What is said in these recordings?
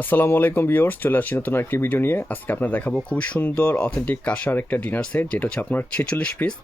আসসালামু আলাইকুম ভিউয়ার্স, চলে আসছি নতুন একটি ভিডিও নিয়ে। আজকে আপনার দেখাবো খুব সুন্দর অথেন্টিক কাঁসার একটা ডিনার সেট যেটা হচ্ছে আপনার ছেচল্লিশ পিস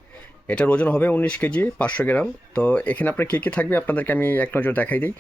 এটার ওজন হবে উনিশ কেজি, পাঁচশো গ্রাম। তো এখানে আপনার কী কী থাকবে আপনাদেরকে আমি এক নজর দেখাই দিই।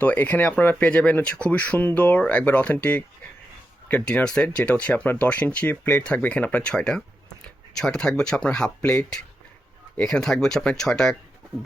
তো এখানে আপনারা পেয়ে যাবেন হচ্ছে খুবই সুন্দর একবার অথেন্টিক একটা ডিনার সেট যেটা হচ্ছে আপনার দশ ইঞ্চি প্লেট থাকবে এখানে আপনার ছয়টা। ছয়টা থাকবে হচ্ছে আপনার হাফ প্লেট এখানে থাকবে হচ্ছে আপনার ছয়টা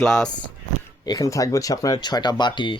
গ্লাস এখানে থাকবে হচ্ছে আপনার ছয়টা বাটি।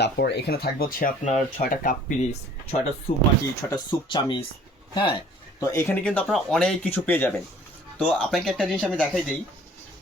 তারপর এখানে থাকবে হচ্ছে আপনার ছয়টা কাপ পিরিস, ছয়টা স্যুপ বাটি, ছয়টা স্যুপ চামিচ হ্যাঁ? তো এখানে কিন্তু আপনারা অনেক কিছু পেয়ে যাবেন। তো আপনাকে একটা জিনিস আমি দেখাই দিই।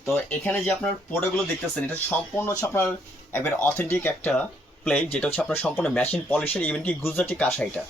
তো এখানে যে আপনার প্রোডাক্টগুলো দেখতেছেন, এটা সম্পূর্ণ হচ্ছে আপনার একবার অথেন্টিক একটা প্লেট যেটা হচ্ছে আপনার সম্পূর্ণ মেশিন পলিশের ইভেন কি গুজরাটি কাঁসা এটা।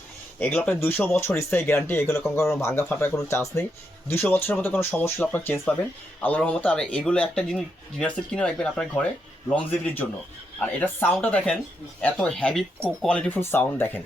এগুলো আপনার দুশো বছর স্থায়ী গ্যারান্টি এগুলো কোনো কোনো ভাঙ্গা ফাটার কোনো চান্স নেই। দুশো বছরের মধ্যে কোনো সমস্যা আপনার চেঞ্জ পাবেন। আল্লাহ রহমতে, আর এগুলো একটা জিনিস ডিনার সেট কিনে রাখবেন আপনার ঘরে। লংজিভিটির জন্য। আর এটা সাউন্ডটা দেখেন, এত হ্যাভি কোয়ালিটিফুল সাউন্ড দেখেন।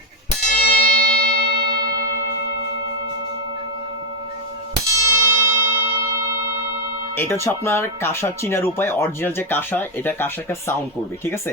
এটা হচ্ছে আপনার কাঁসার চিনার উপায় অরিজিনাল যে কাঁসা, এটা কাঁসার একটা সাউন্ড করবে, ঠিক আছে?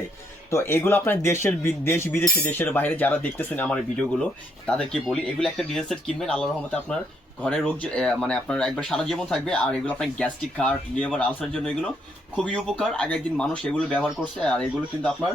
তো এগুলো আপনার দেশের দেশ বিদেশে, দেশের বাইরে যারা দেখতেছেন আমার ভিডিওগুলো, তাদেরকে বলি, এগুলো একটা ডিনার সেট কিনবেন আল্লাহ রহমতে আপনার ঘরের রোগ মানে আপনার একবার সারা জীবন থাকবে, আর এগুলো আপনার গ্যাস্ট্রিক কার্ড লিভার আলসার জন্য এগুলো খুবই উপকার। আগের দিন মানুষ এগুলো ব্যবহার করছে, আর এগুলো কিন্তু আপনার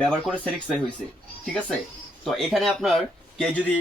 ব্যবহার করে সেরিক্সাই হয়েছে। ঠিক আছে? তো এখানে আপনার কে যদি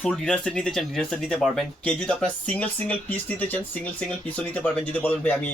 ফুল ডিনার সেট নিতে চান ডিনার সেট নিতে পারবেন। কে যদি আপনার সিঙ্গেল সিঙ্গেল পিস নিতে চান সিঙ্গেল সিঙ্গেল পিসও নিতে পারবেন। যদি বলেন, ভাই, আমি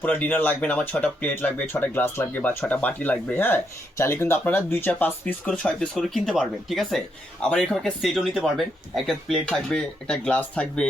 পুরো ডিনার লাগবে না, আমার ছটা প্লেট লাগবে ছটা গ্লাস লাগবে বা ছটা বাটি লাগবে হ্যাঁ? চাইলে কিন্তু আপনারা দুই চার, পাঁচ পিস করে, ছয় পিস করে কিনতে পারবেন, ঠিক আছে? আবার এরকম একটা সেটও নিতে পারবেন। একটা প্লেট থাকবে, একটা গ্লাস থাকবে,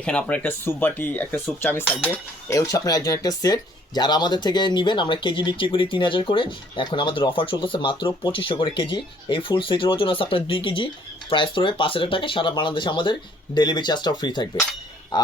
এখানে আপনার একটা স্যুপ বাটি, একটা স্যুপ চামিচ থাকবে। এ হচ্ছে আপনার একজন একটা সেট যারা আমাদের থেকে নেবেন, আমরা কেজি বিক্রি করি তিন হাজার করে। এখন আমাদের অফার চলতেছে মাত্র পঁচিশশো করে কেজি। এই ফুল সেটের ওজন আছে আপনার দুই কেজি। প্রাইস পড়বে পাঁচ হাজার টাকা, সারা বাংলাদেশে আমাদের ডেলিভারি চার্জটাও ফ্রি থাকবে।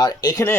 আর এখানে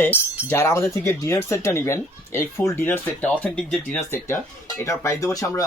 যারা আমাদের থেকে ডিনার সেটটা নেবেন, এই ফুল ডিনার সেটটা অথেন্টিক যে ডিনার সেটটা এটার প্রাইস দেবো আমরা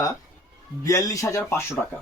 বিয়াল্লিশ হাজার পাঁচশো টাকা।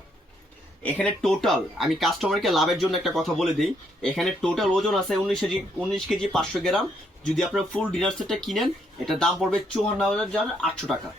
এখানে টোটাল আমি কাস্টমারকে লাভের জন্য একটা কথা বলে দিই, এখানে টোটাল ওজন আছে উনিশ কেজি উনিশ কেজি পাঁচশো গ্রাম। যদি আপনারা ফুল ডিনার সেটটা কিনেন, এটার দাম পড়বে চুয়ান্ন হাজার আটশো টাকা।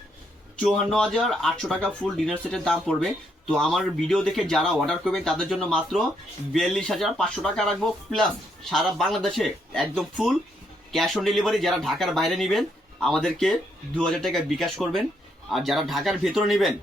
চুয়ান্ন হাজার আটশো টাকা ফুল ডিনার সেটের দাম পড়বে। তো আমার ভিডিও দেখে যারা অর্ডার করবেন, তাদের জন্য মাত্র বিয়াল্লিশ হাজার পাঁচশো টাকা রাখব। প্লাস সারা বাংলাদেশে একদম ফুল ক্যাশ অন ডেলিভারি যারা ঢাকার বাইরে নেবেন, আমাদেরকে দু হাজার টাকা বিকাশ করবেন। আর যারা ঢাকার ভেতরে নেবেন,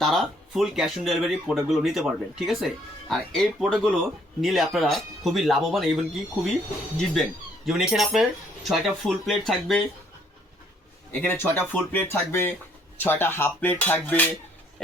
তারা ফুল ক্যাশ অন ডেলিভারি প্রোডাক্টগুলো নিতে পারবেন, ঠিক আছে? আর এই প্রোডাক্টগুলো নিলে আপনারা খুবই লাভবান এবং কি খুবই জিতবেন। যেমন এখানে আপনার ছয়টা ফুল প্লেট থাকবে, এখানে ছয়টা ফুল প্লেট থাকবে ছয়টা হাফ প্লেট থাকবে,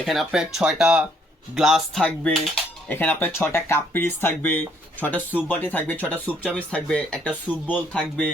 এখানে আপনার ছয়টা গ্লাস থাকবে, এখানে আপনার ছয়টা কাপ পিরিস থাকবে, ছয়টা স্যুপ বাটি থাকবে, ছয়টা স্যুপ চামচ থাকবে, একটা স্যুপ বোল থাকবে,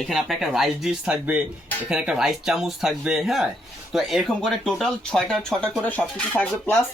এখানে আপনার একটা রাইস ডিশ থাকবে, এখানে একটা রাইস চামচ থাকবে হ্যাঁ? তো এরকম করে টোটাল ছয়টা ছটা করে সব কিছু থাকবে প্লাস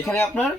এখানে আপনার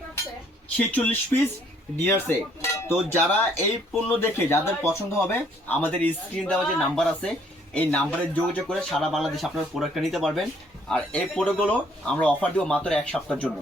ছেচল্লিশ পিস ডিনার সেট তো যারা এই পণ্য দেখে, যাদের পছন্দ হবে, আমাদের স্ক্রিন দেওয়া যে নাম্বার আছে এই নাম্বারে যোগাযোগ করে সারা বাংলাদেশ আপনার প্রোডাক্টটা নিতে পারবেন। আর এই প্রোডাক্টগুলো আমরা অফার দিব মাত্র এক সপ্তাহের জন্য।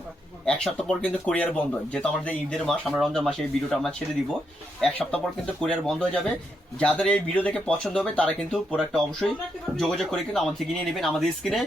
এক সপ্তাহ পর কিন্তু কোরিয়ার বন্ধ। যেহেতু আমাদের ঈদের মাস, আমরা রমজান মাসে এই ভিডিওটা আমরা ছেড়ে দিব। এক সপ্তাহ পর কিন্তু কোরিয়ার বন্ধ হয়ে যাবে। যাদের এই ভিডিও দেখে পছন্দ হবে, তারা কিন্তু প্রোডাক্টটা অবশ্যই যোগাযোগ করে কিন্তু আমার থেকে নিয়ে নেবেন। আমাদের স্ক্রিনে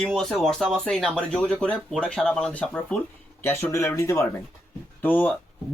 ইমো আছে হোয়াটসঅ্যাপ আছে, এই নাম্বারে যোগাযোগ করে প্রোডাক্ট সারা বাংলাদেশ আপনার ফুল ক্যাশ অন ডেলিভারি নিতে পারবেন। তো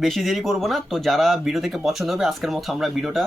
বেশি দেরি করব না। তো যারা ভিডিও থেকে পছন্দ হবে, আজকের মতো আমরা ভিডিওটা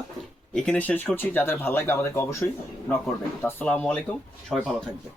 এখানে শেষ করছি। যাদের ভালো লাগবে আমাদেরকে অবশ্যই নক করবে আসসালামু আলাইকুম। সবাই ভালো থাকবে